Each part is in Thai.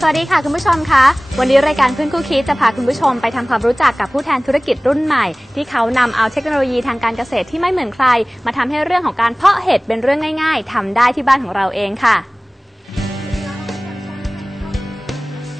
สวัสดีค่ะคุณผู้ชมคะ วันนี้รายการเพื่อนคู่คิดจะพาคุณผู้ชมไปทำความรู้จักกับผู้แทนธุรกิจรุ่นใหม่ ที่เขานำเอาเทคโนโลยีทางการเกษตรที่ไม่เหมือนใคร มาทำให้เรื่องของการเพาะเห็ดเป็นเรื่องง่าย ๆทำได้ที่บ้านของเราเองค่ะ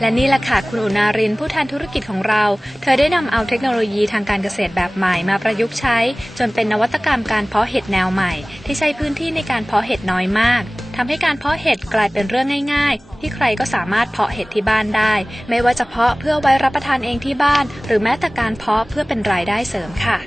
และนี่แหละค่ะคุณอุนารินผู้แทนธุรกิจของเรา เธอได้นำเอาเทคโนโลยีทางการเกษตรแบบใหม่มาประยุกต์ใช้ จนเป็นนวัตกรรมการเพาะเห็ดแนวใหม่ ที่ใช้พื้นที่ในการเพาะเห็ดน้อยมาก ทำให้การเพาะเห็ดกลายเป็นเรื่องง่าย ๆ ที่ใครก็สามารถเพาะเห็ดที่บ้านได้ ไม่ว่าจะเพาะเพื่อไว้รับประทานเองที่บ้าน หรือแม้แต่การเพาะเพื่อเป็นรายได้เสริมค่ะ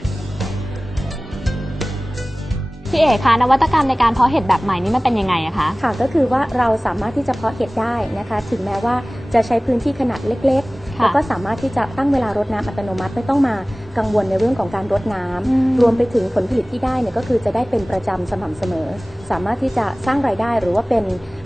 พี่เอกคะนวัตกรรมในการเพาะเห็ดแบบใหม่นี่มันเป็นยังไงอะคะค่ะก็คือว่าเราสามารถที่จะเพาะเห็ดได้นะคะ ถึงแม้ว่าจะใช้พื้นที่ขนาดเล็กๆค่ะ แล้วก็สามารถที่จะตั้งเวลารดน้ำอัตโนมัติไม่ต้องมากังวลในเรื่องของการรดน้ำอืมรวมไปถึงผลผลิตที่ได้เนี่ยก็คือจะได้เป็นประจำสม่ำเสมอ สามารถที่จะสร้างรายได้หรือว่าเป็น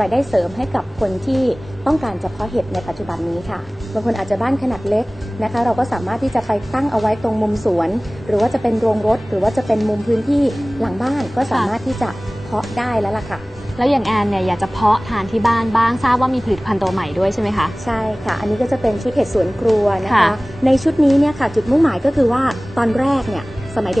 รายได้เสริมให้กับคนที่ต้องการจะเพาะเห็ดในปัจจุบันนี้ค่ะบางคนอาจจะบ้านขนาดเล็กนะคะ เราก็สามารถที่จะไปตั้งเอาไว้ตรงมุมสวน หรือว่าจะเป็นโรงรถ หรือว่าจะเป็นมุมพื้นที่หลังบ้านก็สามารถที่จะเพาะได้แล้วล่ะค่ะ แล้วอย่างแอนเนี่ยอยากจะเพาะทานที่บ้านบ้างทราบว่ามีผลิตภัณฑ์ตัวใหม่ด้วยใช่ไหมคะ ใช่ค่ะ อันนี้ก็จะเป็นชุดเห็ดสวนครัวนะคะ ค่ะในชุดนี้เนี่ยค่ะจุดมุ่งหมายก็คือว่าตอนแรกเนี่ยสมัยเ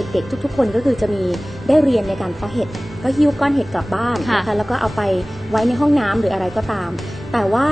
ด็กๆ ทุกๆ คนก็คือจะมีได้เรียนในการเพาะเห็ดก็หิ้วก้อนเห็ดกลับบ้านนะคะแล้วก็เอาไปไว้ในห้องน้ำหรืออะไรก็ตาม แต่ว่า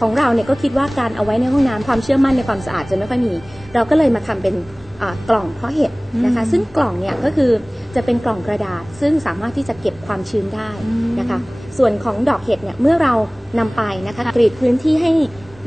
ของเราเนี่ยก็คิดว่าการเอาไว้ในห้องน้ำความเชื่อมั่นในความสะอาดจะไม่ค่อยมี เราก็เลยมาทำเป็นอ่า กล่องเพาะเห็ดนะคะ ซึ่งกล่องเนี่ยก็คือจะเป็นกล่องกระดาษ ซึ่งสามารถที่จะเก็บความชื้นได้นะคะ ส่วนของดอกเห็ดเนี่ยเมื่อเรานำไปนะคะค่ะกรีดพื้นที่ให้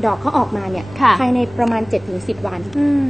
ดอกเขาออกมาเนี่ยค่ะภายในประมาณ 7-10 วันอืม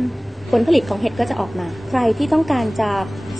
ผลผลิตของเห็ดก็จะออกมา ใครที่ต้องการจะ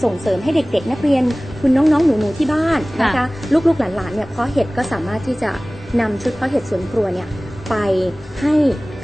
ส่งเสริมให้เด็ก ๆ นักเรียนคุณน้องๆ หนูๆที่บ้านนะคะค่ะลูกๆหลานๆเนี่ยเพาะเห็ดก็สามารถที่จะนำชุดเพาะเห็ดสวนครัวเนี่ยไปให้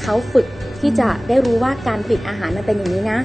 เขาฝึกที่จะได้รู้ว่าการผลิตอาหารมันเป็นอย่างนี้นะ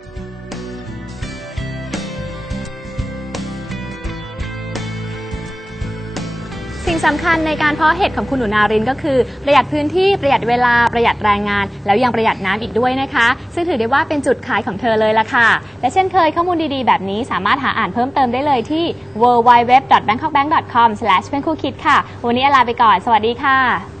สิ่งสำคัญในการเพาะเห็ดของคุณหนูนารินก็คือ ประหยัดพื้นที่ประหยัดเวลาประหยัดแรงงาน แล้วยังประหยัดน้ำอีกด้วยนะคะ ซึ่งถือได้ว่าเป็นจุดขายของเธอเลยล่ะค่ะ และเช่นเคยข้อมูลดีๆ แบบนี้สามารถหาอ่านเพิ่มเติมได้เลยที่ w w w b a n g k o k b a n k c o m เป็นคู่คิดค่ะ วันนี้ลาไปก่อน สวัสดีค่ะ